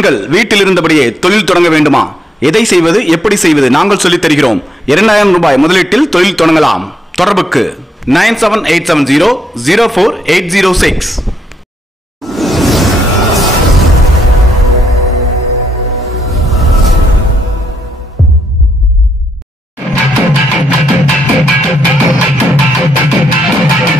பெண்கள் வீட்டில் இருந்தபடியே தொழில் தொடங்க வேண்டுமா? எதை செய்வது எப்படி செய்வது நாங்கள் சொல்லித் தருகிறோம். இரண்டாயிரம் ரூபாய் முதலீட்டில் தொழில் தொடங்கலாம். தொடர்புக்கு nine seven eight seven zero zero four eight zero six.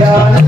Yeah.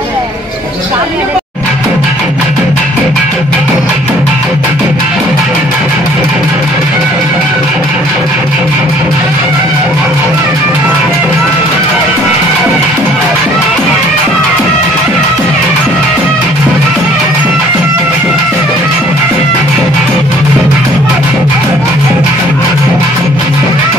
Thank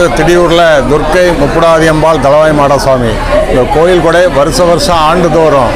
அதாவது திடீயூரில் துர்க்கை முப்புடாதி அம்பாள் தலவாய் மாடசாமி. இந்த கோயில் கொடை வருஷ வருஷம் ஆண்டுதோறும்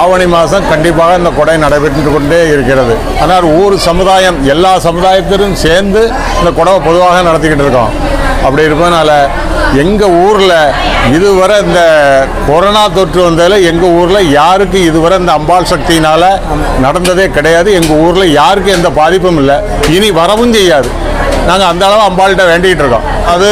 ஆவணி மாதம் கண்டிப்பாக இந்த கொடை நடைபெற்று கொண்டே இருக்கிறது. ஆனால் ஊர் சமுதாயம் எல்லா சமுதாயத்திலும் சேர்ந்து இந்த கொடவை பொதுவாக நடத்திக்கிட்டு இருக்கோம். அப்படி இருப்பதனால எங்கள் ஊரில் இதுவரை இந்த கொரோனா தொற்று வந்ததில் எங்கள் ஊரில் யாருக்கு இதுவரை இந்த அம்பாள் சக்தியினால் நடந்ததே கிடையாது. எங்கள் ஊரில் யாருக்கும் எந்த பாதிப்பும் இல்லை. இனி வரவும் செய்யாது. நாங்கள் அந்த அளவு அம்பாள்கிட்ட வேண்டிகிட்டு இருக்கோம். அது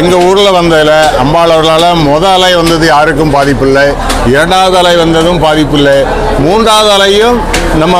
எங்கள் ஊரில் வந்ததில் அம்பாள் அவர்களால் முத அலை வந்தது யாருக்கும் பாதிப்பில்லை. இரண்டாவது அலை வந்ததும் பாதிப்பில்லை. மூன்றாவது அலையும் நம்ம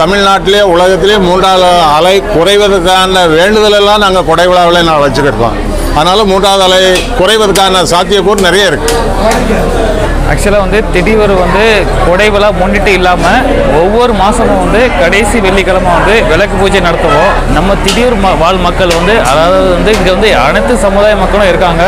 தமிழ்நாட்டிலே உலகத்திலே மூன்றாவது அலை குறைவதற்கான வேண்டுதலெல்லாம் நாங்கள் கொடை விழாவில் நான் வச்சுக்கிட்டோம் அதனால் மூன்றாவது அலை குறைவதற்கான சாத்தியக்கூறு நிறைய இருக்குது ஆக்சுவலாக வந்து திடீர் வந்து குடைவெலாம் முன்னிட்டு இல்லாமல் ஒவ்வொரு மாதமும் வந்து கடைசி வெள்ளிக்கிழமை வந்து விளக்கு பூஜை நடத்துவோம். நம்ம திடீர் ம வாழ் மக்கள் வந்து அதாவது வந்து இங்கே வந்து அனைத்து சமுதாய மக்களும் இருக்காங்க.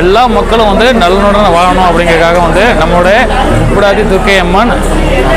எல்லா மக்களும் வந்து நலனுடன் வாழணும் அப்படிங்கிறதுக்காக வந்து நம்மளுடைய உப்படாதி துர்க்கை அம்மன்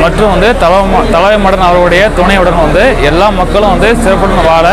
மற்றும் வந்து தலவ மடன் அவருடைய துணையுடன் வந்து எல்லா மக்களும் வந்து சிறப்புடன் வாழ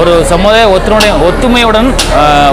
ஒரு சமுதாய ஒத்துமை ஒத்துமையுடன்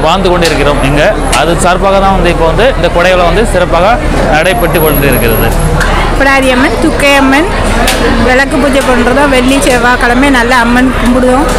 வாழ்ந்து கொண்டிருக்கிறோம் இங்கே. அது சார்பாக தான் வந்து இப்போ வந்து இந்த கொடைகளை வந்து சிறப்பாக நடைபெற்று கொண்டிருக்கிறது. பிடாரி அம்மன் துக்கையம்மன் விளக்கு பூஜை பண்ணுறதும் வெள்ளி செவ்வாய்க்கிழமை நல்ல அம்மன் கும்பிடுவோம்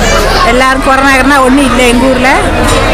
எல்லோரும் கொரோனா ஒன்றும் இல்லை எங்கள் ஊரில்.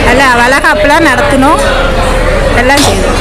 நல்லா வளகாப்பெலாம் நடத்தணும். எல்லாம் செய்வோம்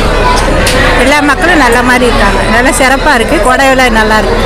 எல்லா மக்களும் நல்ல மாதிரி இருக்காங்க. நல்லா சிறப்பாக இருக்குது கொடையில நல்லா இருக்கு.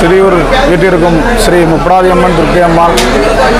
திரியூர் வீட்டிற்கும் ஸ்ரீ முப்படாதியம்மன் துர்க்கியம்மாள்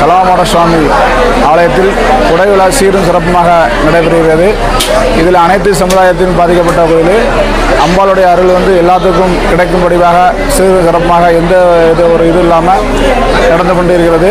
கலாமட சுவாமி ஆலயத்தில் குடைவிழா சீரும் சிறப்புமாக நடைபெறுகிறது. இதில் அனைத்து சமுதாயத்திலும் பாதிக்கப்பட்ட கோயில் அம்பாளுடைய அருள் வந்து எல்லாத்துக்கும் கிடைக்கும்படியாக சீரும் சிறப்பாக எந்த இது ஒரு இது இல்லாமல் நடந்து கொண்டு இருக்கிறது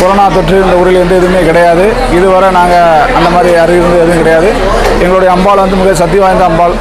கொரோனா தொற்று இந்த ஊரில் எந்த எதுவுமே கிடையாது. இதுவரை நாங்கள் அந்த மாதிரி அறிவு எதுவும் கிடையாது. எங்களுடைய அம்பாள் வந்து மிக சக்தி வாய்ந்த அம்பாள்.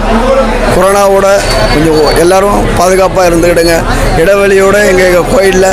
கொரோனாவோட கொஞ்சம் எல்லாரும் பாதுகாப்பாக இருந்துக்கிடுங்க. இடைவெளியோட எங்கள் எங்கள் கோயிலில்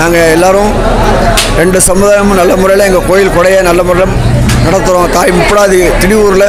நாங்கள் எல்லாரும் ரெண்டு சமுதாயமும் நல்ல முறையில் எங்கள் கோயில் கொடையை நல்ல முறையில் நடத்துகிறோம் தாய் முப்படாதி திடீவூரில்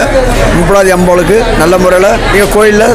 முப்படாதி அம்பாளுக்கு நல்ல முறையில் எங்கள் கோயிலில்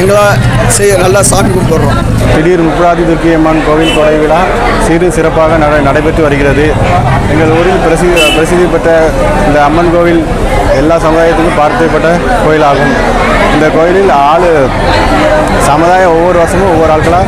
எங்களா செய்ய நல்லா சாமி கும்பிட்றோம். திடீர் முப்படாதி துர்க்கியம்மன் கோவில் கொடை விழா சிறு சிறப்பாக நட நடைபெற்று வருகிறது. எங்கள் ஊரில் பிரசித்தி பிரசித்தி பெற்ற இந்த அம்மன் கோவில் எல்லா சமுதாயத்துக்கும் பார்த்துப்பட்ட கோயிலாகும். இந்த கோயிலில் ஆள் சமுதாயம் ஒவ்வொரு வருஷமும் ஒவ்வொரு ஆட்களாக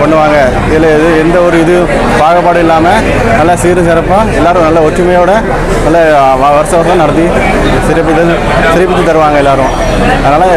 பண்ணுவாங்க. இதில் எது எந்த ஒரு இது பாகுபாடும் இல்லாமல் நல்லா சீரும் சிறப்பாக எல்லாரும் நல்ல ஒற்றுமையோட நல்ல வருஷம் வருஷம் நடத்தி சிறப்பித்து சிறப்பித்து தருவாங்க எல்லோரும். அதனால்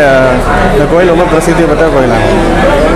இந்த கோயில் ரொம்ப பிரசித்தி பெற்ற கோயிலாகும்.